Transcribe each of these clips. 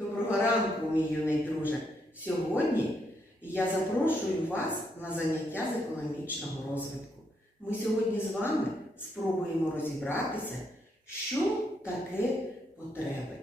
Доброго ранку, мій юний друже. Сьогодні я запрошую вас на заняття з економічного розвитку. Ми сьогодні з вами спробуємо розібратися, що таке потреби.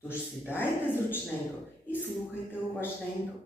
Тож сідайте зручненько і слухайте уважненько.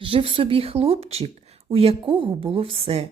Жив собі хлопчик, у якого було все.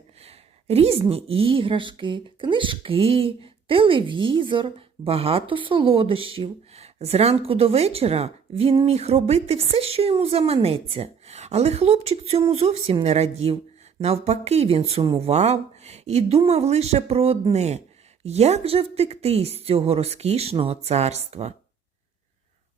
Різні іграшки, книжки, телевізор, багато солодощів. Зранку до вечора він міг робити все, що йому заманеться, але хлопчик цьому зовсім не радів. Навпаки, він сумував і думав лише про одне як же втекти з цього розкішного царства.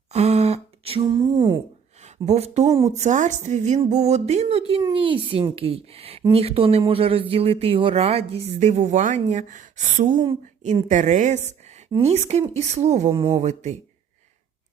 А чому? Бо в тому царстві він був один одінісінький. Ніхто не може розділити його радість, здивування, сум, інтерес, ні з ким і слово мовити.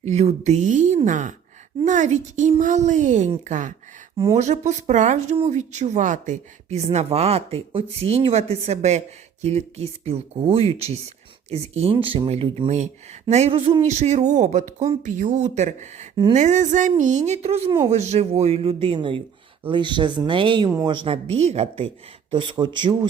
Людина, навіть і маленька, може по-справжньому відчувати, пізнавати, оцінювати себе, тільки спілкуючись з іншими людьми. Найрозумніший робот, комп'ютер не замінять розмови з живою людиною. Лише з нею можна бігати, то схочу,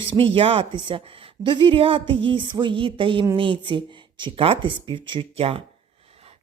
сміятися, довіряти їй свої таємниці, чекати співчуття.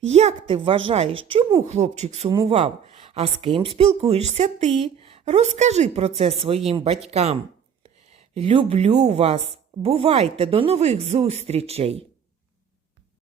Як ти вважаєш, чому хлопчик сумував? А з ким спілкуєшся ти? Розкажи про це своїм батькам. Люблю вас. Бувайте до нових зустрічей.